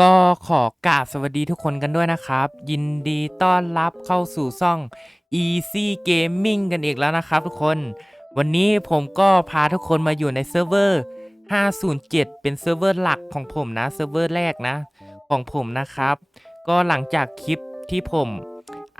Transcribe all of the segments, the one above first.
ก็ขอกราบสวัสดีทุกคนกันด้วยนะครับ ยินดีต้อนรับเข้าสู่ช่อง Easy Gaming กันอีกแล้วนะครับทุกคน วันนี้ผมก็พาทุกคนมาอยู่ในเซิร์ฟเวอร์ 507 เป็นเซิร์ฟเวอร์หลักของผมนะเซิร์ฟเวอร์แรกนะ ของผมนะครับ ก็หลังจากคลิปที่ผม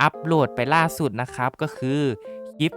อัปโหลดไปล่าสุดนะครับก็คือคลิป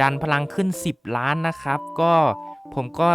ดันพลังขึ้น 10 ล้านนะครับ ก็ผมก็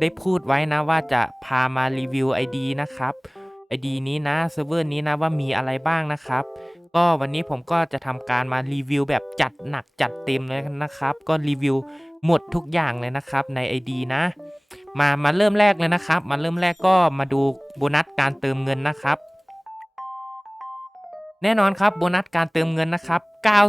ได้พูดไว้นะว่าจะพามารีวิว ID นะครับ ID นี้นะเซิร์ฟเวอร์นี้นะว่ามีอะไรบ้างนะครับ ก็วันนี้ผมก็จะทำการมารีวิวแบบจัดหนักจัดเต็มเลยนะครับ ก็รีวิวหมดทุกอย่างเลยนะครับใน ID นะ มามาเริ่มแรกเลยนะครับ มาเริ่มแรกก็มาดูโบนัสการเติมเงินนะครับแน่นอนครับโบนัสการเติมเงินนะครับ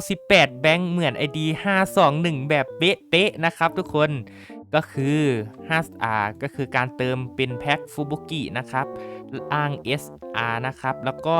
98 แบงค์เหมือน ID 521 แบบเป๊ะๆนะครับทุกคน ก็คือ5อ่าก็คือการเติมเป็นแพ็คฟูบุกินะครับ อ้าง SR นะครับ แล้วก็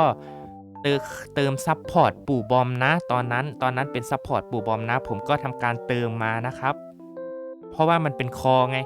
เติมซัพพอร์ตปู่บอมนะ ตอนนั้นตอนนั้นเป็นซัพพอร์ตปู่บอมนะ ผมก็ทำการเติมมานะครับ เพราะว่ามันเป็นคอไง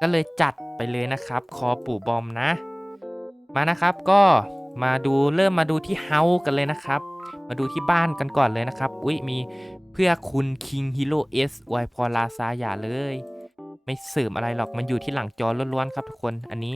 ก็เลยจัดไปเลยนะครับ คอปู่บอมนะ มานะครับก็มาดูเริ่มมาดูที่เฮากันเลยนะครับ มาดูที่บ้านกันก่อนเลยนะครับ อุ้ยมี พื่อคุณคิงฮีโร่เอสไวพอลาซาอย่าเลย ไม่เสริมอะไรหรอกมันอยู่ที่หลังจอล้วนๆครับทุกคนอันนี้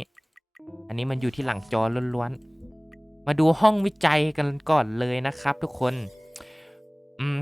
อันนี้มันอยู่ที่หลังจอล้วนๆมาดูห้องวิจัยกันก่อนเลยนะครับทุกคน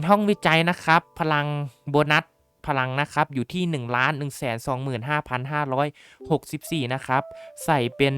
ห้องวิจัยนะครับ พลังโบนัสพลังนะครับอยู่ที่1นึ่งล้านหนึ่งแสนสองหมื่นห้าพันห้าร้อยหกสิบสี่นะครับ ใส่เป็น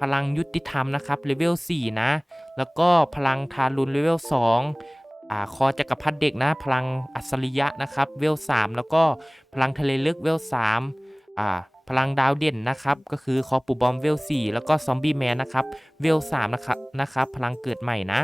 พลังยุติธรรมนะครับเลเวล4นะ แล้วก็พลังทารุณเลเวล2 อ่าคอจักรพรรดิเด็กนะพลังอัศริยะนะครับเวล3แล้วก็พลังทะเลลึกเวล3อ่าพลังดาวเด่นนะครับก็คือคอปูบอมเวล4แล้วก็ซอมบี้แมนนะครับเวล3นะครับนะครับพลังเกิดใหม่นะ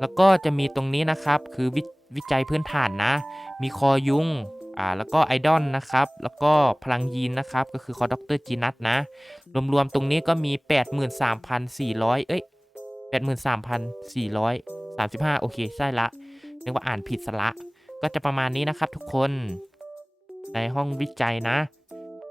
แล้วก็จะมีตรงนี้นะครับคือวิวิจัยพื้นฐานนะ มีคอยุงอ่าแล้วก็ไอดอลนะครับแล้วก็พลังยีนนะครับก็คือคอด็อกเตอร์จีนัทนะรวมๆตรงนี้ก็มี 83,400 เอ้ย 83,435 โอเค ใช่ละ นึกว่าอ่านผิดสละ ก็จะประมาณนี้นะครับทุกคน ในห้องวิจัยนะ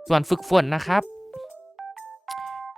ส่วนฝึกฝนนะครับ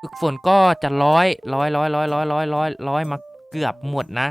ฝึกฝนก็จะร้อยร้อยร้อยร้อยร้อยร้อยร้อยร้อยมาเกือบหมดนะ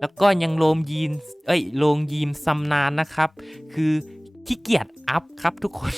แล้วก็ยังโลมยีนเอ้ยโลงยีมซำนานนะครับ คือขี้เกียจอัพครับทุกคน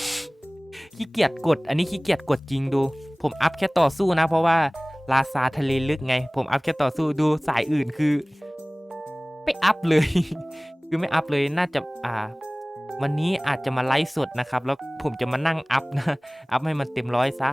ขี้เกียจกด อันนี้ขี้เกียจกดจริงดู ผมอัพแค่ต่อสู้นะ เพราะว่าลาซาทะเลลึกไง ผมอัพแค่ต่อสู้ดูสายอื่นคือ ไม่อัพเลย คือไม่อัพเลยน่าจะอ่า วันนี้อาจจะมาไลฟ์สดนะครับ แล้วผมจะมานั่งอัพนะ อัพให้มันเต็มร้อยซะ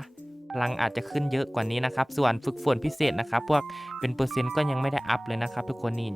พลังอาจจะขึ้นเยอะกว่านี้นะครับ ส่วนฝึกฝนพิเศษนะครับ พวกเป็นเปอร์เซ็นต์ก็ยังไม่ได้อัพเลยนะครับ ทุกคนนี่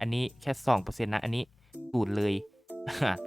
อันนี้แค่สองเปอร์เซ็นนะ อันนี้สูตรเลย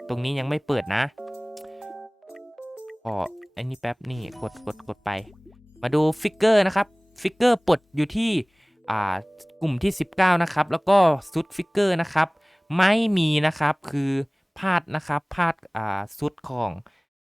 ตรงนี้ยังไม่เปิดนะอ๋ออันนี้แป๊บนี่กดกดกดไป มาดูฟิกเกอร์นะครับ ฟิกเกอร์ปลดอยู่ที่ กลุ่มที่ 19 นะครับ แล้วก็ซุดฟิกเกอร์นะครับ ไม่มีนะครับคือพลาดนะครับพลาดซุดของ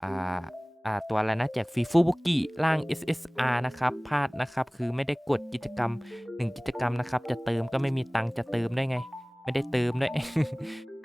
ออตัวอะไรนะแจกฟรีฟูบุกิล่าง SSR นะครับพลาดนะครับคือไม่ได้กดกิจกรรม 1 กิจกรรมนะครับ จะเติมก็ไม่มีตังค์จะเติมได้ไง ไม่ได้เติมด้วย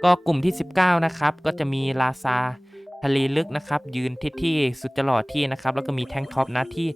ก็กลุ่มที่ 19 นะครับ ก็จะมีลาซาทะเลลึกนะครับ ยืนที่ที่สุดจะหล่อที่นะครับ แล้วก็มีแทงท็อปนะที่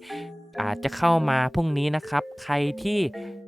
อาจจะเข้ามาพรุ่งนี้นะครับ ใครที่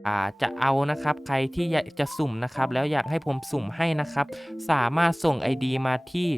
อาจะเอานะครับใครที่อยากจะสุ่มนะครับ แล้วอยากให้ผมสุ่มให้นะครับ สามารถส่ง ID มาที่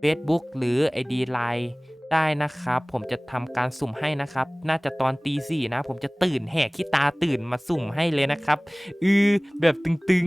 Facebook หรือ ID Line ได้นะครับ ผมจะทำการสุ่มให้นะครับ น่าจะตอนตีสี่นะ ผมจะตื่นแหกขี้ตาตื่นมาสุ่มให้เลยนะครับ อือแบบตึง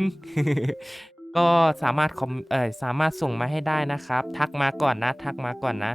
ๆ ก็สามารถคอมเออสามารถส่งมาให้ได้นะครับ ทักมาก่อนนะ ทักมาก่อนนะ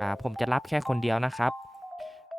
อ่าผมจะรับแค่คนเดียวนะครับ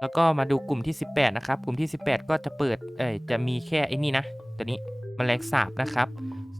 แล้วก็มาดูกลุ่มที่ 18 นะครับ กลุ่มที่ 18 ก็จะเปิด เอ่ยจะมีแค่ไอ้นี่นะ ตัวนี้มแมลงสาบนะครับ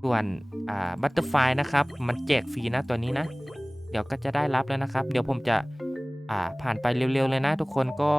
ส่วนอ่าบัตเตอร์ไฟนะครับ มันแจกฟรีนะตัวนี้นะ เดี๋ยวก็จะได้รับแล้วนะครับ เดี๋ยวผมจะอ่าผ่านไปเร็วๆเลยนะ ทุกคนก็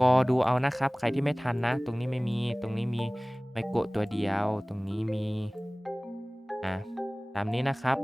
กอดูเอานะครับ ใครที่ไม่ทันนะ ตรงนี้ไม่มี ตรงนี้มีไมโกะตัวเดียว ตรงนี้มี อ่าตามนี้นะครับ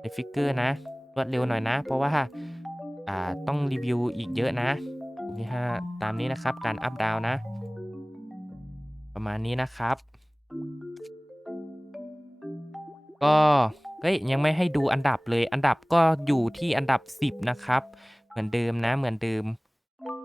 ในฟิกเกอร์นะ รวดเร็วหน่อยนะ เพราะว่าอ่า ต้องรีวิวอีกเยอะนะกลุ่มที่ห้าตามนี้นะครับการอัพดาวนะ ประมาณนี้นะครับ ก็เฮ้ยยังไม่ให้ดูอันดับเลย อันดับก็อยู่ที่อันดับ 10 นะครับ เหมือนเดิมนะเหมือนเดิม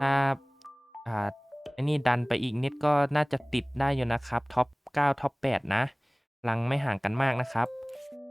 ถ้าอ่าอันนี้ดันไปอีกนิดก็น่าจะติดได้อยู่นะครับท็อป9ท็อป8นะพลังไม่ห่างกันมากนะครับ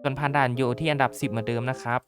ส่วนพันด่านอยู่ที่อันดับ 10 เหมือนเดิมนะครับ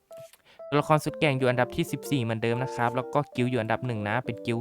ตัวละครสุดเก่งอยู่อันดับที่ 14 เหมือนเดิมนะครับ แล้วก็กิลอยู่อันดับหนึ่งนะ เป็นกิล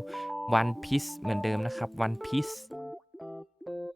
วันพีซเหมือนเดิมนะครับวันพีซ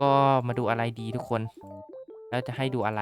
ก็มาดูอะไรดีทุกคน แล้วจะให้ดูอะไร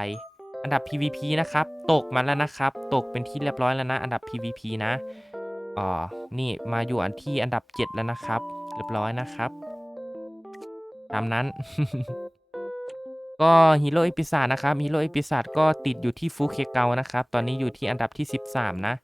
อันดับ PVP นะครับ ตกมาแล้วนะครับ ตกเป็นที่เรียบร้อยแล้วนะ อันดับ PVP นะอ๋อนี่มาอยู่อันที่อันดับ 7 แล้วนะครับ เรียบร้อยนะครับ ตามนั้น ก็ฮีโร่เอพิซานะครับฮีโร่เอพิซาก็ติดอยู่ที่ฟูเคเกานะครับ ตอนนี้อยู่ที่อันดับที่ 13 นะ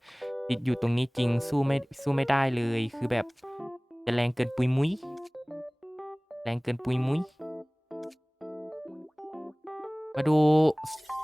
ติดอยู่ตรงนี้จริงสู้ไม่สู้ไม่ได้เลย คือแบบจะแรงเกินปุยมุ้ย แรงเกินปุยมุ้ย มาดู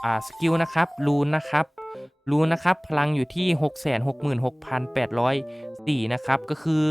อ่าสกิลนะครับรูนนะครับรูนนะครับ พลังอยู่ที่ 666,804 นะครับ ก็คือ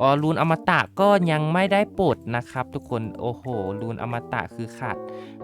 อ๋อรูนอมตะก็ยังไม่ได้ปลดนะครับ ทุกคนโอ้โหรูนอมตะคือขาด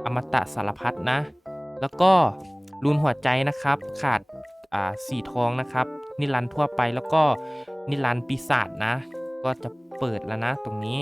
อมตะสารพัดนะ แล้วก็รูนหัวใจนะครับ ขาดอ่าสีทองนะครับ นิรันท์ทั่วไปแล้วก็นิรันต์ปีศาจนะ ก็จะเปิดแล้วนะตรงนี้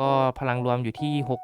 ก็พลังรวมอยู่ที่ 6 6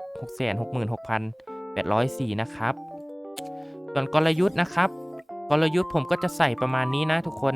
6 6 804 นะครับ ส่วนกลยุทธ์นะครับ กลยุทธ์ผมก็จะใส่ประมาณนี้นะทุกคน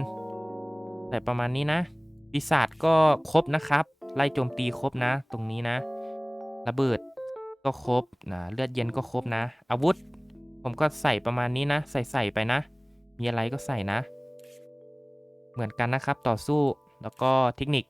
ใส่ประมาณนี้นะ ปีศาจก็ครบนะครับ ไล่โจมตีครบนะ ตรงนี้นะ ระเบิดก็ครบนะเลือดเย็นก็ครบนะ อาวุธ ผมก็ใส่ประมาณนี้นะ ใส่ใส่ไปนะ มีอะไรก็ใส่นะ เหมือนกันนะครับต่อสู้แล้วก็เทคนิค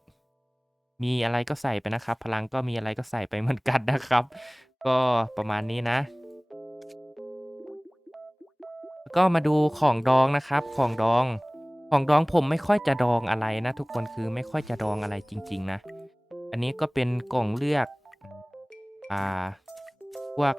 มีอะไรก็ใส่ไปนะครับ พลังก็มีอะไรก็ใส่ไปเหมือนกันนะครับ ก็ประมาณนี้นะแล้วก็มาดูของดองนะครับ ของดอง ของดองผมไม่ค่อยจะดองอะไรนะ ทุกคนคือไม่ค่อยจะดองอะไรจริง ๆ นะ อันนี้ก็เป็นกล่องเลือกอ่าพวก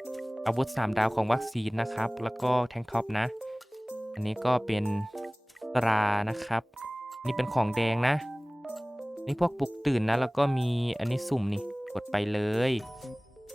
อาวุธ 3 ดาวของวัคซีนนะครับ แล้วก็แทงท็อปนะ อันนี้ก็เป็นตรานะครับ นี่เป็นของแดงนะ นี่พวกปลุกตื่นนะ แล้วก็มีอันนี้สุ่มนี่กดไปเลย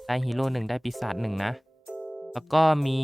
ได้ฮีโร่หนึ่งได้ปีศาจหนึ่งนะ แล้วก็มี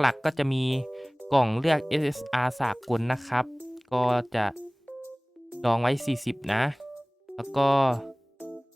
หลักๆก็จะมีกล่องเลือก SSR สากลนะครับ ก็จะดองไว้ 40 นะ แล้วก็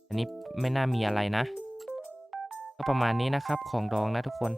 อันนี้ไม่น่ามีอะไรนะ ก็ประมาณนี้นะครับของดองนะทุกคน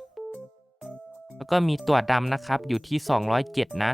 แล้วก็มีตัวดำนะครับอยู่ที่ 207 นะ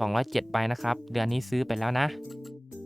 207ใบนะครับ เดือนนี้ซื้อไปแล้วนะ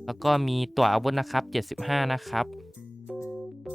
แล้วก็มีตัวอาวุธนะครับ 75 นะครับ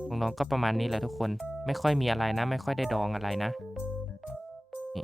ของน้องก็ประมาณนี้แหละทุกคนไม่ค่อยมีอะไรนะ ไม่ค่อยได้ดองอะไรนะน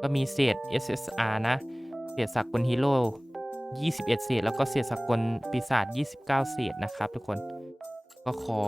ก็มีเศษ SSR นะ เศษสักลฮีโร่21 เศษ แล้วก็เศษสักลปีศาจ29 เศษนะครับ ทุกคนก็คอ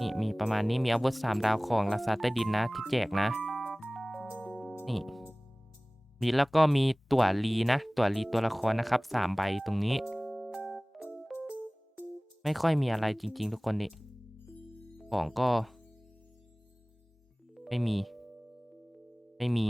นี่มีประมาณนี้มีอาวุธ3ดาวของลาซาใต้ดินนะที่แจกนะนี่มีแล้วก็มีตั๋วรีนะตั๋วรีตัวละครนะครับ3ใบตรงนี้ ไม่ค่อยมีอะไรจริง ๆ ทุกคนนี่ของก็ ไม่มี ไม่มี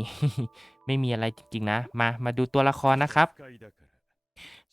ไม่มีอะไรจริงๆนะ มา มาดูตัวละครนะครับ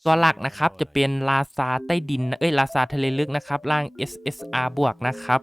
ตัวหลักนะครับจะเป็นลาซาใต้ดินนะเอ้ยลาซาทะเลลึกนะครับร่าง SSR บวกนะครับ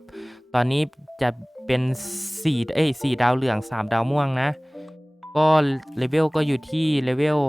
ตอนนี้จะเป็น4เอ้ย4ดาวเหลือง 3 ดาวม่วงนะ ก็เลเวลก็อยู่ที่เลเวล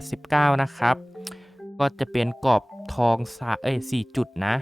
89 นะครับ ก็จะเป็นกรอบทองสาเอ้ย4จุดนะ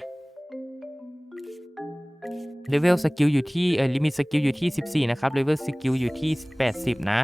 เลเวลสกิลอยู่ที่เอ่อลิมิตสกิลอยู่ที่ 14 นะครับเลเวลสกิลอยู่ที่ 80 นะ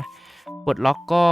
ปลดล็อกก็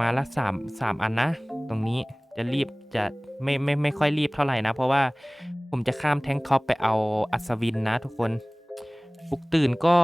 มาละ3 3อันนะ ตรงนี้จะรีบจะไม่ไม่ไม่ค่อยรีบเท่าไหร่นะ เพราะว่าผมจะข้ามแทงท็อปไปเอาอัศวินนะทุกคนปลุกตื่นก็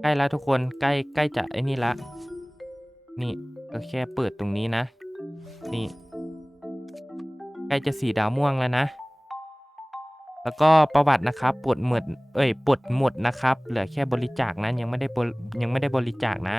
ใกล้แล้วทุกคนใกล้ใกล้จะไอ้นี่ละนี่ก็แค่เปิดตรงนี้นะ นี่ ใกล้จะสีดาวม่วงแล้วนะ แล้วก็ประวัตินะครับปลดหมดเอ้ยปลดหมดนะครับ เหลือแค่บริจาคนะยังไม่ได้บริยังไม่ได้บริจาคนะ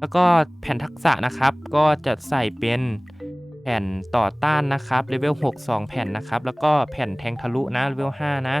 แล้วก็แผ่นทักษะนะครับ ก็จะใส่เป็นแผ่นต่อต้านนะครับเลเวล6 2 แผ่นนะครับ แล้วก็แผ่นแทงทะลุนะเลเวล5นะ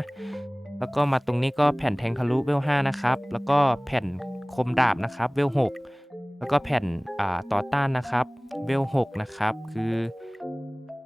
แล้วก็มาตรงนี้ก็แผ่นแทงทะลุเลเวล5นะครับ แล้วก็แผ่นคมดาบนะครับเลเวล6แล้วก็แผ่นอ่าต่อต้านนะครับเวล6นะครับ คือ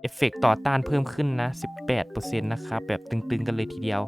เอฟเฟกต์ต่อต้านเพิ่มขึ้นนะ 18%นะครับ แบบตึงๆกันเลยทีเดียว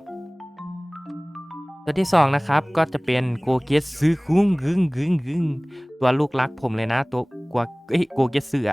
ตัวที่ 2 นะครับ ก็จะเป็นโกเกสซึคุงกึงกึงกึงตัวลูกรักผมเลยนะ ตัวกัวเอ้ยโกเกสซึอ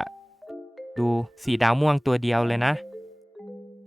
ดูสีดาวม่วงตัวเดียวเลยนะ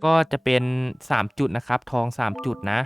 ก็จะเป็น 3 จุดนะครับ ทอง 3 จุดนะ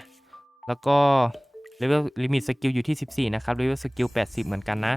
แล้วก็ เลเวลลิมิตสกิลอยู่ที่ 14 นะครับเลเวลสกิล 80 เหมือนกันนะ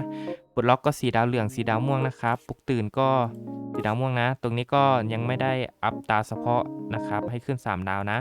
ปลดล็อกก็สีดาวเหลืองสีดาวม่วงนะครับปลุกตื่นก็สีดาวม่วงนะ ตรงนี้ก็ยังไม่ได้อัพตาเฉพาะนะครับ ให้ขึ้น 3 ดาวนะ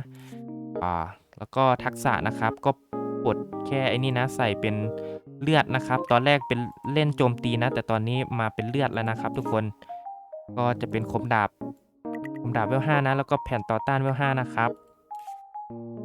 อ่าแล้วก็ทักษะนะครับก็ปลดแค่ไอ้นี่นะใส่เป็นเลือดนะครับ ตอนแรกเป็นเล่นโจมตีนะ แต่ตอนนี้มาเป็นเลือดแล้วนะครับ ทุกคนก็จะเป็นคมดาบคมดาบเวล5นะ แล้วก็แผ่นต่อต้านเวล5นะครับ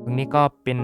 ตรงนี้ก็เป็น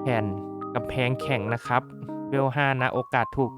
แผ่น กำแพงแข็งนะครับเวล5นะโอกาสถูก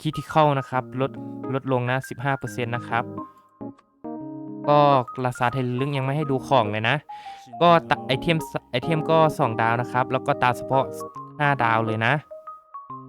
คิดที่เข้านะครับลดลดลงนะ 15%นะครับ ก็ราซาเทลลึงยังไม่ให้ดูของเลยนะ ก็ตะไอเทมไอเทมก็ 2 ดาวนะครับ แล้วก็ตาเฉพาะ 5 ดาวเลยนะ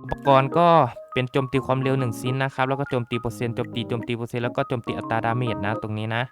อุปกรณ์ก็เป็นโจมตีความเร็ว 1 ชิ้นนะครับ แล้วก็โจมตีเปอร์เซ็นต์โจมตีโจมตีเปอร์เซ็นต์แล้วก็โจมตีอัตราดาเมจนะตรงนี้นะ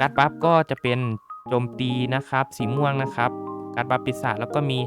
การ์ดบัฟก็จะเป็นโจมตีนะครับ สีม่วงนะครับ การ์ดบัฟปีศาจแล้วก็มี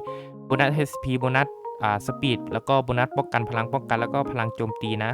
โบนัส HP โบนัสอ่าสปีดแล้วก็โบนัสป้องกันพลังป้องกันแล้วก็พลังโจมตีนะ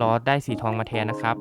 รอได้สีทองมาแทนนะครับ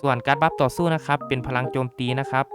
ส่วนการบัฟต่อสู้นะครับเป็นพลังโจมตีนะครับ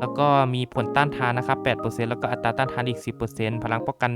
แล้วก็มีผลต้านทานนะครับ 8%แล้วก็อัตราต้านทานอีก 10%พลังป้องกัน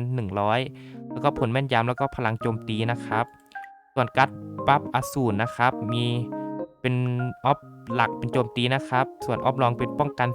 100 แล้วก็ผลแม่นยำแล้วก็พลังโจมตีนะครับ ส่วนการบัฟอสูรนะครับ มีเป็นออฟหลักเป็นโจมตีนะครับ ส่วนออฟรองเป็นป้องกัน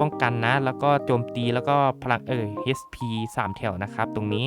ป้องกันนะ แล้วก็โจมตีแล้วก็พลังเออ HP 3 แถวนะครับ ตรงนี้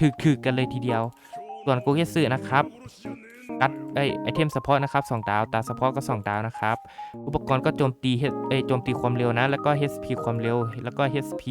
ถึกๆกันเลยทีเดียว ส่วนโกเกสึนะครับกัดเอ้ยไอเทมเฉพาะนะครับ2ดาวตาเฉพาะก็2ดาวนะครับ อุปกรณ์ก็โจมตี H เอ้ยโจมตีความเร็วนะ แล้วก็ HP ความเร็ว แล้วก็ HP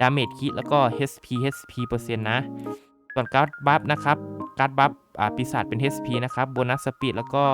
ดาเมจคิดแล้วก็ HP HP เปอร์เซ็นต์นะ ส่วนการ์ดบัฟนะครับการ์ดบัฟอ่าปีศาจเป็น HP นะครับโบนัสสปีดแล้วก็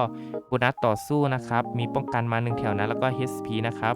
โบนัสต่อสู้นะครับ มีป้องกันมา1แถวนะแล้วก็ HP นะครับ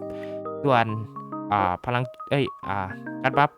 ส่วนพลังเอ้ยอการ์ดบัฟ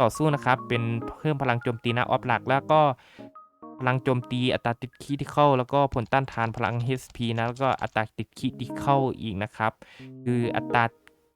ต่อสู้นะครับ เป็นเพิ่มพลังโจมตีนะออฟหลัก แล้วก็พลังโจมตีอัตราติดคีที่เข้าแล้วก็ผลต้านทานพลัง HP นะแล้วก็อัตราติดคีที่เข้าอีกนะครับ คืออัตรา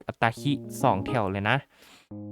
อัตราคีสองแถวเลยนะ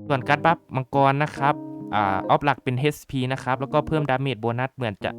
ส่วนการ์ดบัฟมังกรนะครับอออฟหลักเป็น HP นะครับ แล้วก็เพิ่มดาเมจโบนัสเหมือนจะ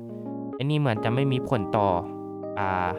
ไอ้นี่เหมือนจะไม่มีผลต่ออ่า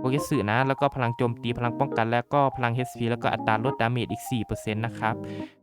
โปรเกสึนะ แล้วก็พลังโจมตีพลังป้องกัน แล้วก็พลัง HP แล้วก็อัตราลดดาเมจอีก 4%นะครับ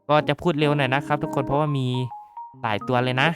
ก็จะพูดเร็วหน่อยนะครับทุกคนเพราะว่ามีหลายตัวเลยนะ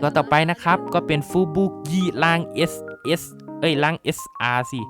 ตัวต่อไปนะครับก็เป็นฟูบุกิล่าง S S เอ้ยล่าง SR สิ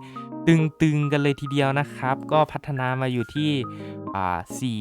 ตึงตึงๆกันเลยทีเดียวนะครับ ก็พัฒนามาอยู่ที่อ่าสี่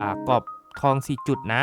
อ่ากรอบทอง 4 จุดนะ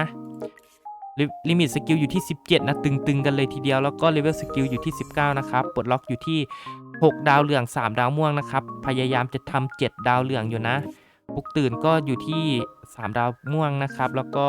ลิมิตสกิลอยู่ที่ 17 นะตึงตึงๆ กันเลยทีเดียว แล้วก็เลเวลสกิลอยู่ที่ 19 นะครับปลดล็อกอยู่ที่ 6 ดาวเหลือง 3 ดาวม่วงนะครับ พยายามจะทำ7ดาวเหลืองอยู่นะปุกตื่นก็อยู่ที่ 3 ดาวม่วงนะครับ แล้วก็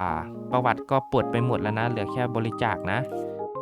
อ่าประวัติก็ปลดไปหมดแล้วนะ เหลือแค่บริจาคนะ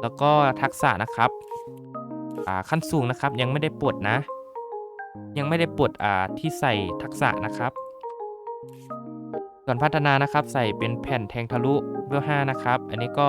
แล้วก็ทักษะนะครับอ่าขั้นสูงนะครับยังไม่ได้ปลดนะ ยังไม่ได้ปลดอ่าที่ใส่ทักษะนะครับ ส่วนพัฒนานะครับใส่เป็นแผ่นแทงทะลุเวล5นะครับ อันนี้ก็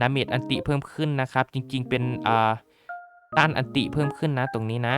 ดาเมจอันติเพิ่มขึ้นนะครับ จริงๆเป็นอ่าต้านอันติเพิ่มขึ้นนะตรงนี้นะ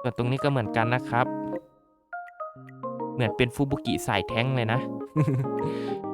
ส่วนตรงนี้ก็เหมือนกันนะครับ เหมือนเป็นฟูบุกิสายแท้งเลยนะ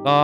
ก็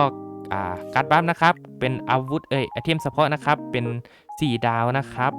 อ่าการ์ดบัฟนะครับ เป็นอาวุธเอ้ยไอเทมเฉพาะนะครับ เป็น 4 ดาวนะครับ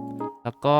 แล้วก็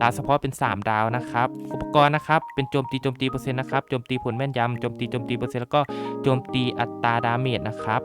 ดาวเฉพาะเป็น 3 ดาวนะครับ อุปกรณ์นะครับ เป็นโจมตีโจมตีเปอร์เซ็นต์นะครับ โจมตีผลแม่นยำ โจมตีโจมตีเปอร์เซ็นต์แล้วก็โจมตีอัตราดาเมจนะครับ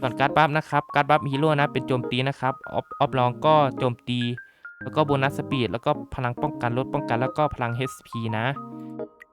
ส่วนการ์ดบัฟนะครับ การ์ดบัฟฮีโร่นะ เป็นโจมตีนะครับออฟออฟลองก็โจมตี แล้วก็โบนัสสปีด แล้วก็พลังป้องกันลดป้องกัน แล้วก็พลัง HP นะ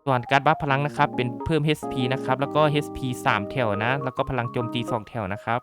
ส่วนการ์ดบัฟพลังนะครับ เป็นเพิ่ม HP นะครับ แล้วก็ HP 3 แถวนะ แล้วก็พลังโจมตี 2 แถวนะครับ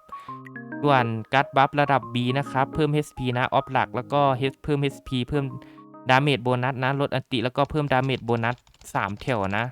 ส่วนการ์ดบัฟระดับ B นะครับ เพิ่ม HP นะ ออฟหลัก แล้วก็เพิ่ม HP เพิ่ม ดาเมจโบนัสนะลดอันติแล้วก็เพิ่มดาเมจโบนัส3แถวนะ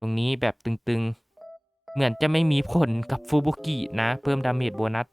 ตรงนี้แบบตึงๆ เหมือนจะไม่มีผลกับฟูบุกินะ เพิ่มดาเมจโบนัส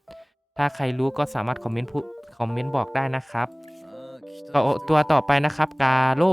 ถ้าใครรู้ก็สามารถคอมเมนต์พูคอมเมนต์บอกได้นะครับต่อตัวต่อไปนะครับกาโล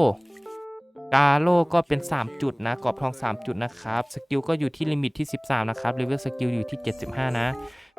กาโลก็เป็น 3 จุดนะกรอบทอง 3 จุดนะครับ สกิลก็อยู่ที่ลิมิตที่ 13 นะครับเลเวลสกิลอยู่ที่ 75 นะ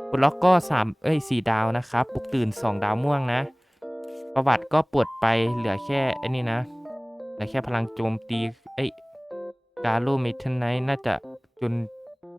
ปลดล็อกก็3เอ้ย4ดาวนะครับปลุกตื่น 2 ดาวม่วงนะ ประวัติก็ปลดไปเหลือแค่ไอ้นี่นะเหลือแค่พลังโจมตีเอ้กาโลเมทันไนน่าจะจน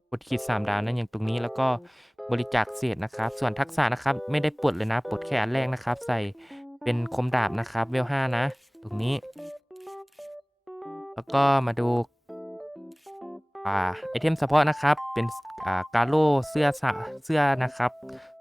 ปลดขีด3ดาวนั่นอย่างตรงนี้แล้วก็บริจาคเศษนะครับ ส่วนทักษะนะครับไม่ได้ปลดเลยนะปลดแค่อันแรกนะครับ ใส่เป็นคมดาบนะครับเวล5นะ ตรงนี้ แล้วก็มาดูอไอเทมเฉพาะนะครับเป็นอ่ากาโลเสื้อเสื้อนะครับ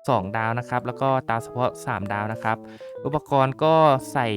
2 ดาวนะครับ แล้วก็ตาเฉพาะ 3 ดาวนะครับ อุปกรณ์ก็ใส่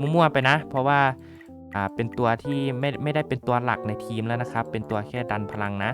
มั่วๆไปนะ เพราะว่าอ่าเป็นตัวที่ไม่ไม่ได้เป็นตัวหลักในทีมแล้วนะครับ เป็นตัวแค่ดันพลังนะ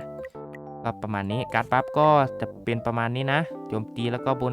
ก็ประมาณนี้การ์ดบัฟก็จะเป็นประมาณนี้นะโจมตีแล้วก็บน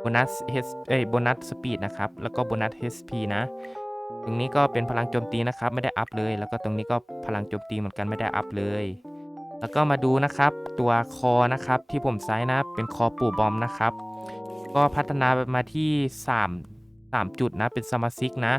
โบนัสเฮสเอ้ยโบนัสสปีดนะครับ แล้วก็โบนัส HP นะ ตรงนี้ก็เป็นพลังโจมตีนะครับ ไม่ได้อัพเลย แล้วก็ตรงนี้ก็พลังโจมตีเหมือนกันไม่ได้อัพเลย แล้วก็มาดูนะครับตัวคอนะครับที่ผมใช้นะเป็นคอปู่บอมนะครับ ก็พัฒนามาที่ 3 3 จุดนะเป็นสมาชิกนะ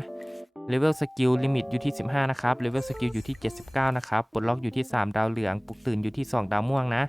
เลเวลสกิลลิมิตอยู่ที่ 15 นะครับเลเวลสกิลอยู่ที่ 79 นะครับปลดล็อกอยู่ที่ 3 ดาวเหลืองปลุกตื่นอยู่ที่ 2 ดาวม่วงนะ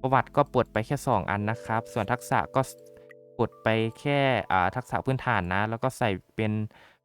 ประวัติก็ปลดไปแค่ 2 อันนะครับ ส่วนทักษะก็ปลดไปแค่ทักษะพื้นฐานนะ แล้วก็ใส่เป็น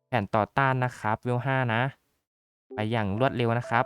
แผ่นต่อต้านนะครับเวล5นะ ไปอย่างรวดเร็วนะครับ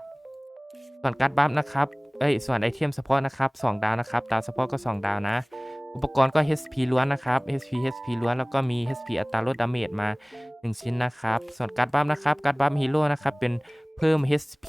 ส่วนการ์ดบัฟนะครับ เอ้ยส่วนไอเทมเฉพาะนะครับ2ดาวนะครับดาวเฉพาะก็ 2 ดาวนะ อุปกรณ์ก็ HP ล้วนนะครับ HP HP ล้วนแล้วก็มี HP อัตราลดดาเมจมา 1 ชิ้นนะครับ ส่วนการ์ดบัฟนะครับการ์ดบัฟฮีโร่นะครับเป็นเพิ่ม HP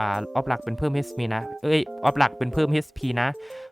อ่าออฟหลักเป็นเพิ่ม HP นะ เอ้ยออฟหลักเป็นเพิ่ม HP นะ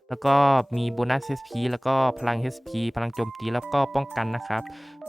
แล้วก็มีโบนัส HP แล้วก็พลัง HP พลังโจมตีแล้วก็ป้องกันนะครับ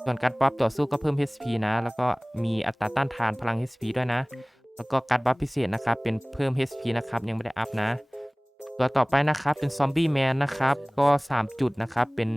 ส่วนการบัฟต่อสู้ก็เพิ่ม HP นะ แล้วก็มีอัตราต้านทานพลัง HP ด้วยนะ แล้วก็การบัฟพิเศษนะครับเป็นเพิ่ม HP นะครับยังไม่ได้อัพนะตัวต่อไปนะครับเป็นซอมบี้แมนนะครับก็ 3 จุดนะครับเป็น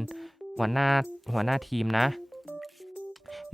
หัวหน้าหัวหน้าทีมนะ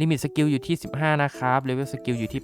ลิมิตสกิลอยู่ที่ 15 นะครับเลเวลสกิลอยู่ที่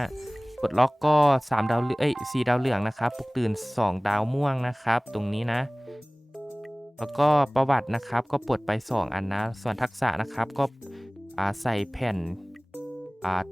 85กดล็อกก็ 3 ดาวเอ้ย4ดาวเหลืองนะครับปลุกตื่น 2 ดาวม่วงนะครับ ตรงนี้นะ แล้วก็ประวัตินะครับก็ปลดไป 2 อันนะ ส่วนทักษะนะครับก็ใส่แผ่นอ่า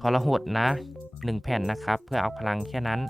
ทรหดนะ 1 แผ่นนะครับ เพื่อเอาพลังแค่นั้น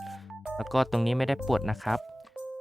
แล้วก็ตรงนี้ไม่ได้ปลดนะครับ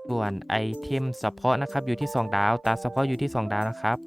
ส่วนไอเทมเฉพาะนะครับอยู่ที่ 2 ดาว ตาเฉพาะอยู่ที่ 2 ดาวนะครับ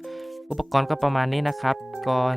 อุปกรณ์ก็ประมาณนี้นะครับก่อน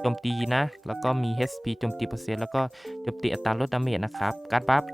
โจมตีนะ แล้วก็มี HP โจมตีเปอร์เซ็นต์แล้วก็โจมตีอัตราลดดาเมจนะครับ การ์ดบัฟ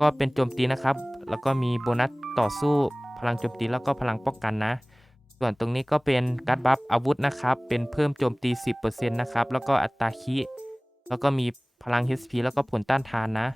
ก็เป็นโจมตีนะครับ แล้วก็มีโบนัสต่อสู้พลังโจมตีแล้วก็พลังป้องกันนะ ส่วนตรงนี้ก็เป็นการ์ดบัฟอาวุธนะครับ เป็นเพิ่มโจมตี 10%นะครับ แล้วก็อัตราคิแล้วก็มี พลัง HP แล้วก็ผลต้านทานนะ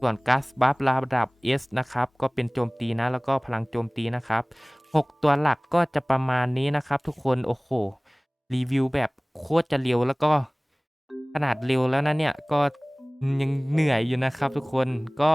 ส่วนกัสบัฟระดับ S นะครับ ก็เป็นโจมตีนะ แล้วก็พลังโจมตีนะครับ 6 ตัวหลักก็จะประมาณนี้นะครับ ทุกคนโอ้โหรีวิวแบบโคตรจะเร็วแล้วก็ขนาดเร็วแล้วนะเนี่ยก็ยังเหนื่อยอยู่นะครับทุกคนก็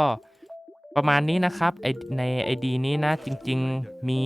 ประมาณนี้นะครับในไอใน ID นี้นะจริง ๆมี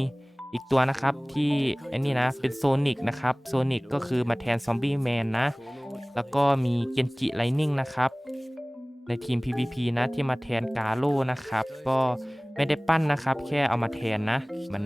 อีกตัวนะครับที่ไอ้นี่นะเป็นโซนิกนะครับโซนิกก็คือมาแทนซอมบี้แมนนะ แล้วก็มีเกนจิไลนิ่งนะครับ ในทีม PVP นะที่มาแทนกาโลนะครับ ก็ไม่ได้ปั้นนะครับ แค่เอามาแทนนะ มัน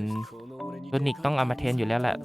โซนิกต้องเอามาแทนอยู่แล้วแหละ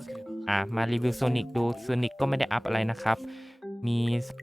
อ่ามารีวิวโซนิกดูโซนิกก็ไม่ได้อัพอะไรนะครับ มี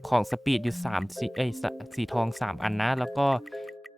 ของสปีดอยู่3สีเอ้ยสสีทอง 3 อันนะ แล้วก็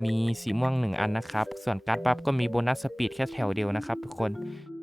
มีสีม่วง 1 อันนะครับ ส่วนการ์ดบัฟก็มีโบนัสสปีดแค่แถวเดียวนะครับ ทุกคน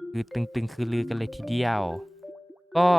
คือตึงๆคือลือกันเลยทีเดียว ก็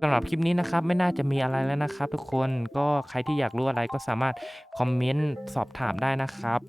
สำหรับคลิปนี้นะครับไม่น่าจะมีอะไรแล้วนะครับ ทุกคนก็ใครที่อยากรู้อะไรก็สามารถคอมเมนต์สอบถามได้นะครับ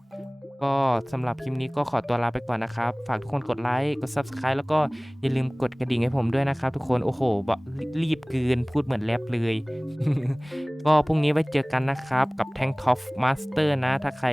ก็สำหรับคลิปนี้ก็ขอตัวลาไปก่อนนะครับ ฝากทุกคนกดไลค์กด Subscribe แล้วก็อย่าลืมกดกระดิ่งให้ผมด้วยนะครับ ทุกคนโอ้โหบรีบเกินพูดเหมือนแรปเลย ก็พรุ่งนี้ไว้เจอกันนะครับ กับแทงท็อปมาสเตอร์นะ ถ้าใคร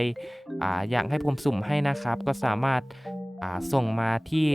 ออยากให้ผมสุ่มให้นะครับ ก็สามารถส่งมาที่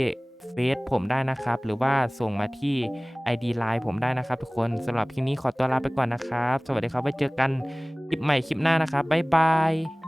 เฟซผมได้นะครับ หรือว่าส่งมาที่ ID Line ผมได้นะครับ ทุกคนสำหรับคลิปนี้ขอตัวลาไปก่อนนะครับ สวัสดีครับไว้เจอกันคลิปใหม่คลิปหน้านะครับบ๊ายบาย